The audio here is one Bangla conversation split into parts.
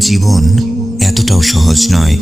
জীবন এতটাও সহজ নয়।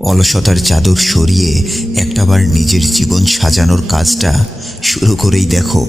অলসতার চাদর সরিয়ে একটাবার নিজের জীবন সাজানোর কাজটা শুরু করেই দেখো।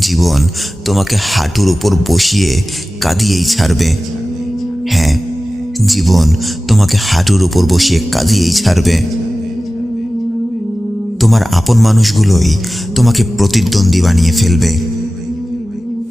জীবন তোমাকে হাঁটুর উপর বসিয়ে কাঁদিয়েই ছাড়বে। হ্যাঁ জীবন তোমাকে হাঁটুর উপর বসিয়ে কাঁদিয়েই ছাড়বে। তোমার আপন মানুষগুলোই তোমাকে প্রতিদ্বন্দ্বী বানিয়ে ফেলবে।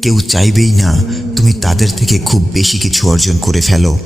কেউ চাইবেই না তুমি তাদের থেকে খুব বেশি কিছু অর্জন করে ফেলো।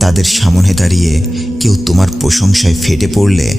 তাদের সামনে দাঁড়িয়ে কেউ তোমার প্রশংসায় ফেটে পড়লে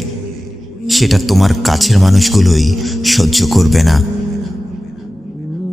সেটা তোমার কাছের মানুষগুলোই সহ্য করবে না।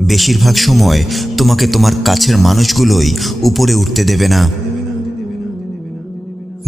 বেশিরভাগ সময় তোমাকে তোমার কাছের মানুষগুলোই উপরে উঠতে দেবে না।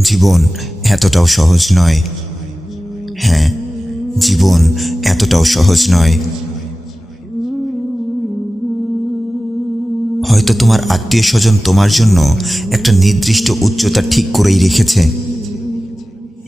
জীবন এতটাও সহজ নয়। হ্যাঁ জীবন এতটাও সহজ নয়। হয়তো তোমার আত্মীয় স্বজন তোমার জন্য একটা নির্দিষ্ট উচ্চতা ঠিক করেই রেখেছে।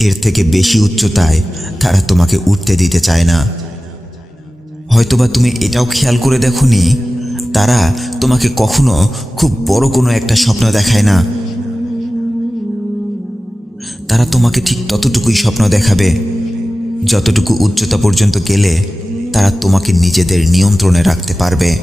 এর থেকে বেশি উচ্চতায় তারা তোমাকে উঠতে দিতে চায় না। হয়তোবা তুমি এটাও খেয়াল করে দেখোনি, তারা তোমাকে কখনো খুব বড় কোনো একটা স্বপ্ন দেখায় না। তারা তোমাকে ঠিক ততটুকুই স্বপ্ন দেখাবে। যতটুকু উচ্চতা পর্যন্ত গেলে তারা তোমাকে নিজেদের নিয়ন্ত্রণে রাখতে পারবে।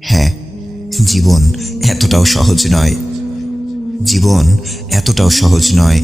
হ্যাঁ জীবন এতটাও সহজ নয়। জীবন এতটাও সহজ নয়।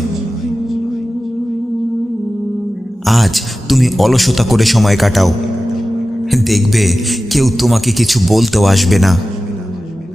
আজ তুমি অলসতা করে সময় কাটাও। দেখবে কেউ তোমাকে কিছু বলতেও আসবে না।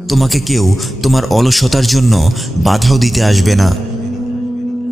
তোমাকে কেউ তোমার অলসতার জন্য বাধাও দিতে আসবে না।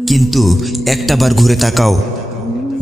কিন্তু একটাবার ঘুরে তাকাও।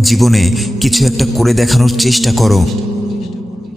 জীবনে কিছু একটা করে দেখানোর চেষ্টা করো।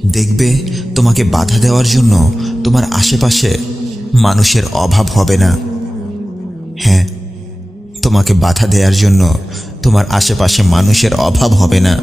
দেখবে, তোমাকে বাধা দেওয়ার জন্য তোমার আশেপাশে মানুষের অভাব হবে না। হ্যাঁ তোমাকে বাধা দেওয়ার জন্য তোমার আশেপাশে মানুষের অভাব হবে না।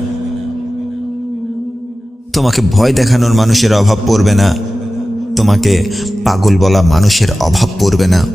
তোমাকে ভয় দেখানোর মানুষের অভাব পড়বে না। তোমাকে পাগল বলা মানুষের অভাব পড়বে না।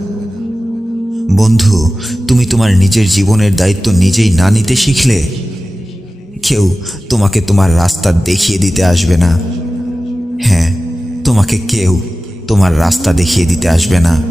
বন্ধু, তুমি তোমার নিজের জীবনের দায়িত্ব নিজেই না নিতে শিখলে কেউ তোমাকে তোমার রাস্তা দেখিয়ে দিতে আসবে না। হ্যাঁ তোমাকে কেউ তোমার রাস্তা দেখিয়ে দিতে আসবে না।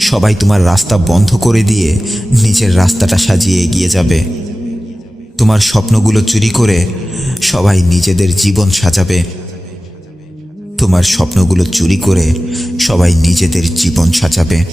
সবাই তোমার রাস্তা বন্ধ করে দিয়ে নিজের রাস্তাটা সাজিয়ে এগিয়ে যাবে। তোমার স্বপ্নগুলো চুরি করে সবাই নিজেদের জীবন সাজাবে। তোমার স্বপ্নগুলো চুরি করে সবাই নিজেদের জীবন সাজাবে।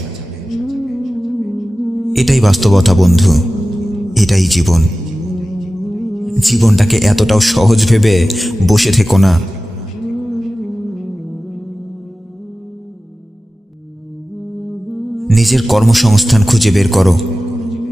এটাই বাস্তবতা, বন্ধু। এটাই জীবন। জীবনটাকে এতটাও সহজ ভেবে বসে থেকো না। নিজের কর্মসংস্থান খুঁজে বের করো।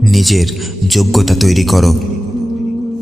নিজের যোগ্যতা তৈরি করো।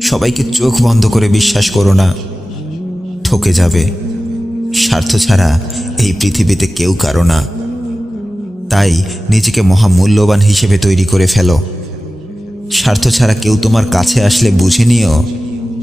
সবাইকে চোখ বন্ধ করে বিশ্বাস করো না। ঠকে যাবে। স্বার্থ ছাড়া এই পৃথিবীতে কেউ কারও না। তাই নিজেকে মহামূল্যবান হিসেবে তৈরি করে ফেলো। স্বার্থ ছাড়া কেউ তোমার কাছে আসলে বুঝে নিও,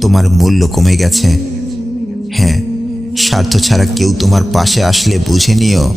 তোমার মূল্য কমে গেছে। হ্যাঁ স্বার্থ ছাড়া কেউ তোমার পাশে আসলে বুঝে নিও,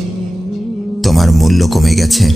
তোমার মূল্য কমে গেছে।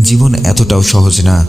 জীবন এতটাও সহজ না,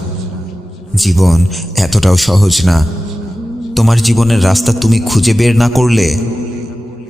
জীবন এতটাও সহজ না। তোমার জীবনের রাস্তা তুমি খুঁজে বের না করলে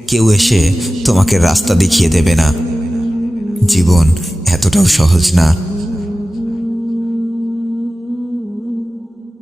কেউ এসে তোমাকে রাস্তা দেখিয়ে দেবে না। জীবন এতটাও সহজ না।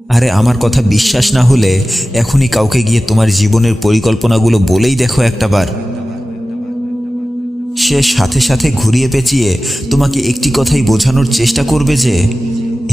আরে আমার কথা বিশ্বাস না হলে এখনই কাউকে গিয়ে তোমার জীবনের পরিকল্পনাগুলো বলেই দেখো একটাবার। সে সাথে সাথে ঘুরিয়ে পেঁচিয়ে তোমাকে একটি কথাই বোঝানোর চেষ্টা করবে যে,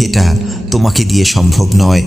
এটা তোমাকে দিয়ে সম্ভব নয়।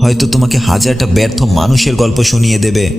হয়তো তোমাকে হাজারটা ব্যর্থ মানুষের গল্প শুনিয়ে দেবে।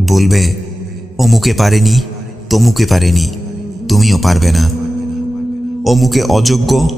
বলবে, অমুকে পারেনি, তমুকে পারেনি, তুমিও পারবে না। অমুকে অযোগ্য,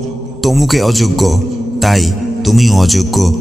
তমুকে অযোগ্য, তাই তুমিও অযোগ্য।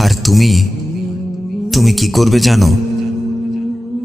আর তুমি? তুমি কি করবে জানো?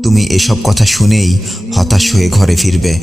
তুমি এসব কথা শুনেই হতাশ হয়ে ঘরে ফিরবে।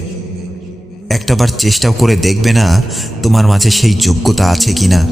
একটাবার চেষ্টাও করে দেখবে না তোমার মাঝে সেই যোগ্যতা আছে কি না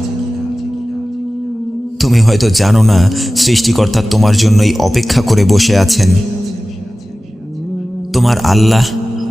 তুমি হয়তো জানো না সৃষ্টিকর্তা তোমার জন্যই অপেক্ষা করে বসে আছেন। তোমার আল্লাহ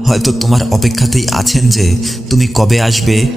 হয়তো তোমার অপেক্ষাতেই আছেন যে তুমি কবে আসবে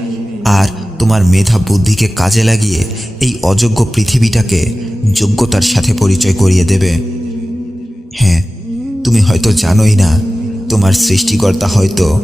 আর তোমার মেধা বুদ্ধিকে কাজে লাগিয়ে এই অযোগ্য পৃথিবীটাকে যোগ্যতার সাথে পরিচয় করিয়ে দেবে। হ্যাঁ তুমি হয়তো জানোই না, তোমার সৃষ্টিকর্তা হয়তো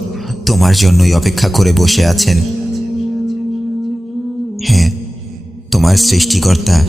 তোমার জন্যই অপেক্ষা করে বসে আছেন। হ্যাঁ তোমার সৃষ্টিকর্তা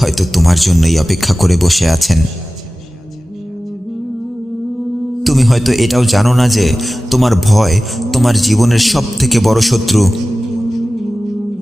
হয়তো তোমার জন্যই অপেক্ষা করে বসে আছেন। তুমি হয়তো এটাও জানো না যে তোমার ভয় তোমার জীবনের সব থেকে বড় শত্রু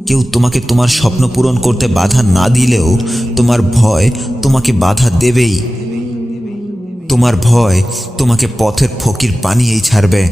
কেউ তোমাকে তোমার স্বপ্ন পূরণ করতে বাধা না দিলেও তোমার ভয় তোমাকে বাধা দেবেই। তোমার ভয় তোমাকে পথের ফকির বানিয়েই ছাড়বে।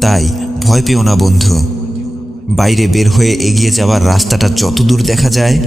তাই ভয় পেও না, বন্ধু। বাইরে বের হয়ে এগিয়ে যাওয়ার রাস্তাটা যত দূর দেখা যায়,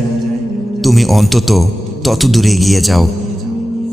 তুমি অন্তত তত দূরে এগিয়ে যাও।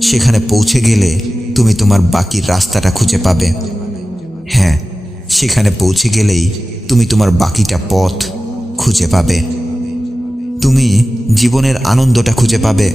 সেখানে পৌঁছে গেলে তুমি তোমার বাকি রাস্তাটা খুঁজে পাবে। হ্যাঁ সেখানে পৌঁছে গেলেই তুমি তোমার বাকিটা পথ খুঁজে পাবে। তুমি জীবনের আনন্দটা খুঁজে পাবে।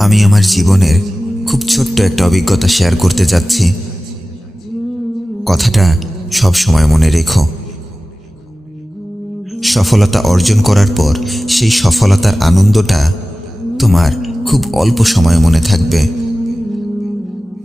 আমি আমার জীবনের খুব ছোট্ট একটা অভিজ্ঞতা শেয়ার করতে যাচ্ছি। কথাটা সব সময় মনে রেখো। সফলতা অর্জন করার পর সেই সফলতার আনন্দটা তোমার খুব অল্প সময় মনে থাকবে।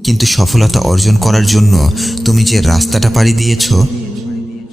কিন্তু সফলতা অর্জন করার জন্য তুমি যে রাস্তাটা পাড়ি দিয়েছ,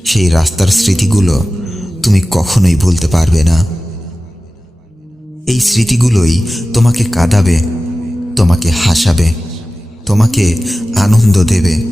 সেই রাস্তার স্মৃতিগুলো তুমি কখনোই ভুলতে পারবে না। এই স্মৃতিগুলোই তোমাকে কাঁদাবে, তোমাকে হাসাবে, তোমাকে আনন্দ দেবে।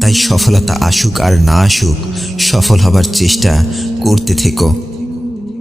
তাই সফলতা আসুক আর না আসুক, সফল হবার চেষ্টা করতে থেকো।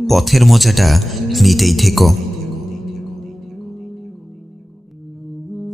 পথের মজাটা নিতেই থেকো।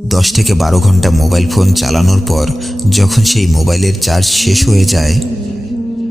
দশ থেকে বারো ঘণ্টা মোবাইল ফোন চালানোর পর যখন সেই মোবাইলের চার্জ শেষ হয়ে যায়,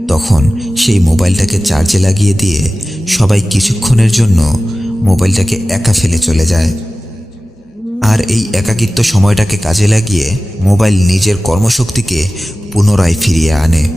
তখন সেই মোবাইলটাকে চার্জে লাগিয়ে দিয়ে সবাই কিছুক্ষণের জন্য মোবাইলটাকে একা ফেলে চলে যায়। আর এই একাকিত্ব সময়টাকে কাজে লাগিয়ে মোবাইল নিজের কর্মশক্তিকে পুনরায় ফিরিয়ে আনে।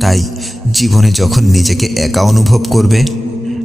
তাই জীবনে যখন নিজেকে একা অনুভব করবে,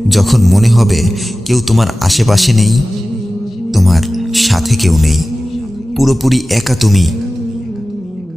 যখন মনে হবে কেউ তোমার আশেপাশে নেই, তোমার সাথে কেউ নেই। পুরোপুরি একা তুমি।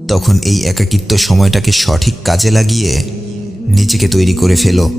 তখন এই একাকিত্ব সময়টাকে সঠিক কাজে লাগিয়ে নিজেকে তৈরি করে ফেলো।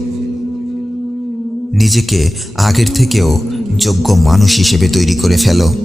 নিজেকে আগের থেকেও যোগ্য মানুষ হিসেবে তৈরি করে ফেলো।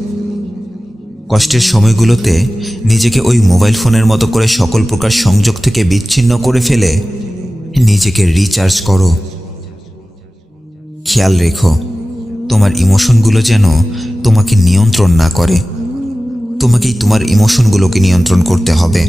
কষ্টের সময়গুলোতে নিজেকে ওই মোবাইল ফোনের মতো করে সকল প্রকার সংযোগ থেকে বিচ্ছিন্ন করে ফেলে নিজেকে রিচার্জ করো। খেয়াল রেখো, তোমার ইমোশনগুলো যেন তোমাকে নিয়ন্ত্রণ না করে, তোমাকেই তোমার ইমোশনগুলোকে নিয়ন্ত্রণ করতে হবে।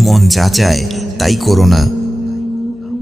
মন যা চায় তাই করো না।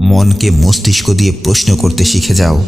মনকে মস্তিষ্ক দিয়ে প্রশ্ন করতে শিখে যাও।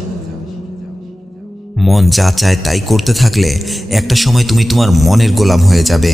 মন যা চায় তাই করতে থাকলে একটা সময় তুমি তোমার মনের গোলাম হয়ে যাবে।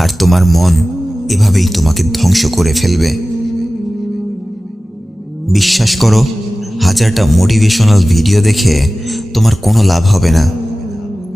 আর তোমার মন এভাবেই তোমাকে ধ্বংস করে ফেলবে। বিশ্বাস করো, হাজারটা মোটিভেশনাল ভিডিও দেখে তোমার কোনো লাভ হবে না।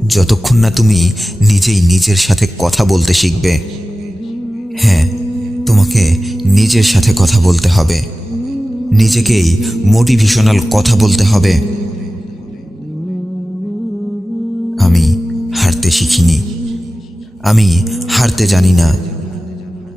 যতক্ষণ না তুমি নিজেই নিজের সাথে কথা বলতে শিখবে। হ্যাঁ তোমাকে নিজের সাথে কথা বলতে হবে। নিজেকেই মোটিভেশনাল কথা বলতে হবে। আমি হারতে শিখিনি। আমি হারতে জানি না।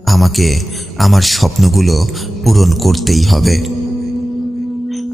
আমাকে আমার স্বপ্নগুলো পূরণ করতেই হবে।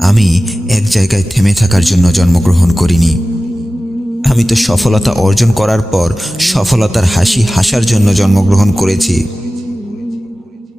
আমি এক জায়গায় থেমে থাকার জন্য জন্মগ্রহণ করিনি। আমি তো সফলতা অর্জন করার পর সফলতার হাসি হাসার জন্য জন্মগ্রহণ করেছি।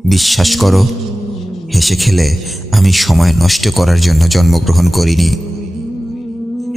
বিশ্বাস করো, হেসে খেলে আমি সময় নষ্ট করার জন্য জন্মগ্রহণ করিনি।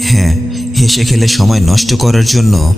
হ্যাঁ হেসে খেলে সময় নষ্ট করার জন্য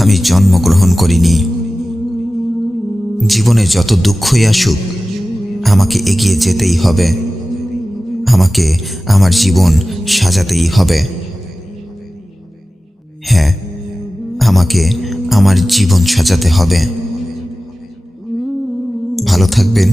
আমি জন্মগ্রহণ করিনি। জীবনে যত দুঃখই আসুক, আমাকে এগিয়ে যেতেই হবে। আমাকে আমার জীবন সাজাতেই হবে। আমাকে আমার জীবন সাজাতে হবে। ভালো থাকবেন।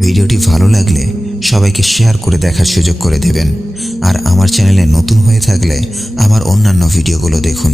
ভিডিওটি ভালো লাগলে সবাইকে শেয়ার করে দেখার সুযোগ করে দেবেন। আর আমার চ্যানেলে নতুন হয়ে থাকলে আমার অন্যান্য ভিডিওগুলো দেখুন।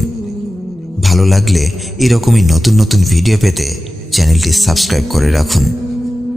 ভালো লাগলে এরকমই নতুন নতুন ভিডিও পেতে চ্যানেলটি সাবস্ক্রাইব করে রাখুন।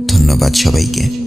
ধন্যবাদ সবাইকে।